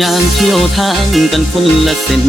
ยางเที่ยวทางกันคนละเส้น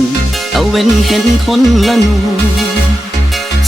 เอาเว้นเห็นคนละหนู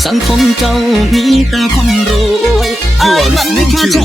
สังคมเจ้ามีแต่คนรวย You are มันแค่เจ้า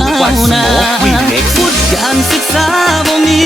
นาพุทธการศึกษาบ่มี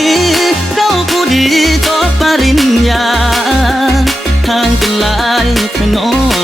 เจ้าผู้ดีจบปริญญา ทางกันหลายทโน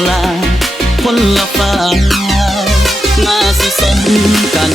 ลา คนละฟ้ามาสิสมกัน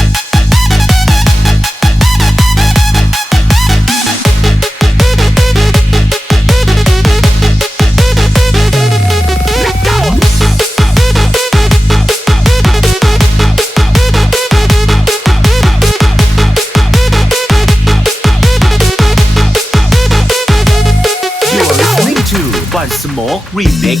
One Smoke Remix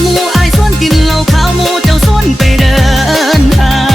หมู่อายส่วนกินเหล้าขาวหมูเจ้าส่วนไปเดินทาง